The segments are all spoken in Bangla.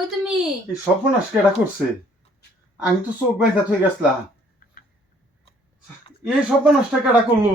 কই তুমি? এই সর্বনাশ কেডা করছে? আমি তো চোখ হয়ে গেছিলাম। এই সর্বনাশটা কেডা করল?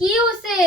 কি হইছে?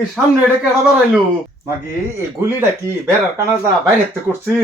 এই সামনে এটা কেডা বাড়াইলো? মাগে এই গুলিটা কি বেড়ার কানা না বাইরে করছি?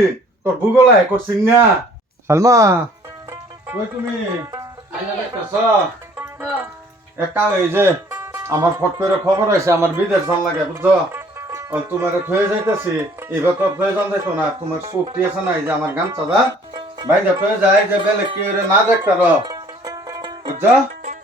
তোর ভূগোলায় করছি না? সালমা কই তুমি? আইনা দেখতেছ? এক এই যে আমার ফট করে খবর হয়েছে আমার বিদেশ জান লাগে বুঝছ? তোমার থয়ে যাইতেছি। এবার তো থয়ে যান দেখো না তোমার চোখটি আছে না এই যে আমার গামছা দা। বাইরে থয়ে যায় যে বেলে কি না দেখতে র। বুঝছ?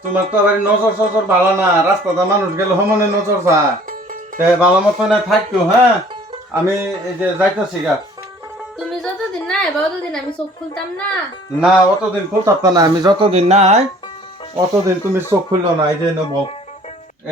তোমার তো আবার নজর সজর ভালো না রাস্তাটা মানুষ গেলে হমনে নজর যা তে ভালো মতো না থাকতো হ্যাঁ? আমি এই যে যাইতেছি গা। তুমি যতদিন না আইবা ততদিন আমি চোখ খুলতাম না। না অতদিন খুলতাম না আমি যতদিন নাই অতদিন তুমি চোখ খুললো না এই যে নেব।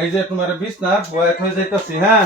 এই যে তোমার বিছনার বয়াত হয়ে যাইতেছি হ্যাঁ?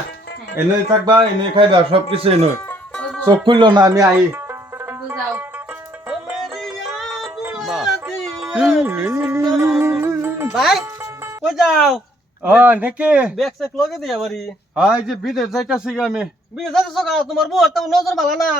এনে থাকবা এনে খাইবা সব কিছু এনে চোখ খুললো না আমি আই বুঝাও ভাই কই যাও? ও নাকি? ব্যাগ চেক লগে দিয়া বাড়ি। হ্যাঁ যে বিদেশ যাইতেছি আমি। তোমার বউ তো নজর ভালো না।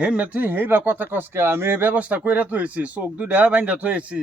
হে মেথি হে বা কথা কসকে আমি ব্যবস্থা কইরা থইছি চোখ দুটা বাইন্দা থইছি।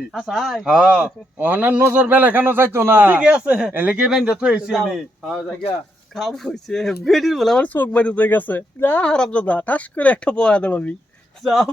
হ্যাঁ অনার নজর বেলা কেন যাইতো না? ঠিক আছে। এলাকে বাইন্দা থইছি আমি। হ্যাঁ জায়গা হইছে বেডির বলে, আমার চোখ বাড়ি হয়ে গেছে। যা হারাম দাদা ঠাস করে একটা পয়া দেব আমি। যাও।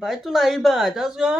ভাই তো নাই ভাই আজকে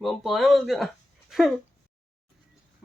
গম পায় আজকে।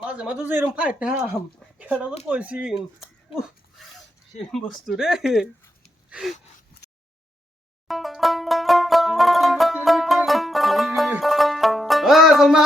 মাঝে মাঝে যে এরকম ফাইতাম কেটা তো কইছিন। বস্তু রে। এ সালমা।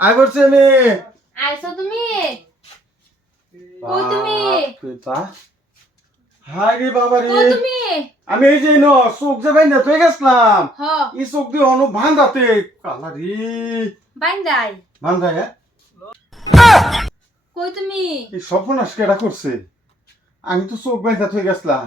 আই করছি আমি। আইছো তুমি? কই তুমি? হাই রে বাবা রে তুমি? আমি এই যে নো চোখ যে বাইন্দা থই গেছিলাম। এই চোখ দিয়ে অনু ভান্দাতে কালা রে। বাইন্দাই। ভান্দা হ্যাঁ? কই তুমি? এই সর্বনাশ কেডা করছে? আমি তো চোখ বাইন্দা থই গেছিলাম।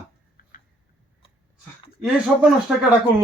এই সর্বনাশটা কেডা করল?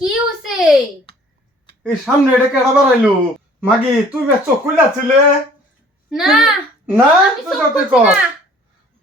কি হইছে? এই সামনে এটা কেডা বাড়াইলো? মাগি তুই বে চোখ খুলে ছিলে? না না? তো চোখ কর।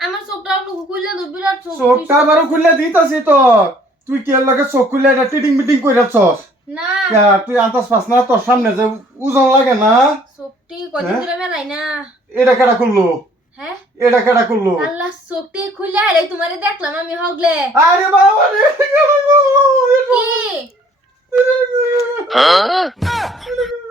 আমার চোখটা একটু খুললে তো বিরাট চোখ চোখটা আবারও খুলে দিতাছি তো। তুই কে লাগে চোখ খুলে এটা টিটিং মিটিং কইরাছস না। তুই আন্দাজ পাস না তোর সামনে যে ওজন লাগে না? চোখটি কদিন হ্যাঁ? ধরে মেলাই না। এটা কেডা করল হ্যাঁ? এটা কেডা করল আল্লাহ চোখটি খুলে আরে তোমারে দেখলাম আমি হগলে। আরে বাবা রে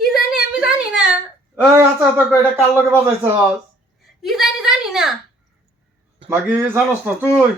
কি জানি আমি জানি না এই আচ্ছা তো এটা কার লগে বাজাইছস? কি জানি জানি না। মাগি জানোস না তুই?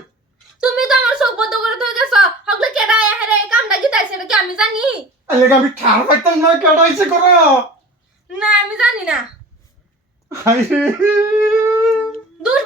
তুমি তো আমার চোখ বন্ধ করে গেছো হগলে কেডা হেরে এই কামটা কি তাই সেটা কি আমি জানি? আলে আমি ঠার পাইতাম না কেডা কর? না আমি জানি না।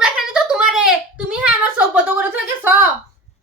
বেখানি তো তোমারে। তুমি হ্যাঁ আমার চোখ বন্ধ করে গেছো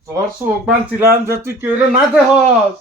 তোর চোখ বানছিলাম যে তুই কেউ না দেহস।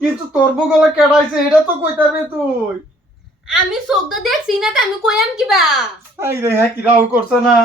কিন্তু তোর বগলে কেডা হইছে এটা তো কইতাবি তুই। আমি তো দেখছি না তো আমি কইয়াম কিবা? আই রে হ্যাঁ কি রাও করছে না?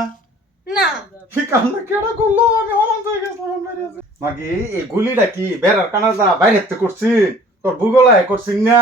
না। ঠিক আমরা কেডা করল? আমি হরম হয়ে গেছিলাম বেরিয়েছে মাগি এই গুলিটা কি? বেড়ার কানা না বাইরে তো করছি। তোর ভূগোলায় করছি না?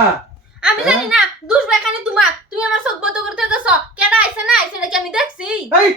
আমি জানি না দুষ বেখানি তোমার তুমি আমার চোখ বন্ধ করে থয়ে গেছো কেডা আইছে না আইছে নাকি আমি দেখছি? এই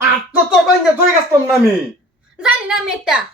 আর তো তোর বাইন্দা ধুই গেছতাম না আমি। জানি না আমি এটা?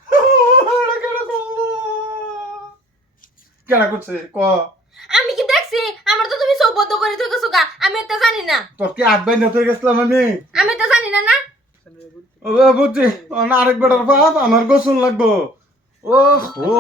কেডা করছে? ক? আমি কি দেখছি আমার তো তুমি চোখ বন্ধ করে থয়ে গেছো গা আমি এটা জানি না। তোর কি আট বাইন্দা ধুই গেছিলাম আমি? আমি এটা জানি না না। ও বুঝছি না আরেক বেটার বাপ আমার গোসল লাগবো। ও হো।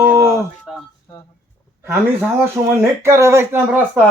আমি যাওয়ার সময় নেককারে বাইছিলাম রাস্তা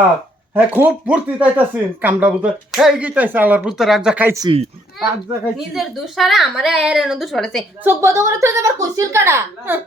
হ্যাঁ খুব ফুর্তি তাইতাছি কামটা বুঝতে এই গিতাইছে আলার পুত্র রাজা খাইছি। রাজা খাইছি নিজের দোষ সারা আমারে আয়ার এনে দোষ পড়েছে চোখ বন্ধ করে থয়ে যাবার কইছিল কারা? হ্যাঁ।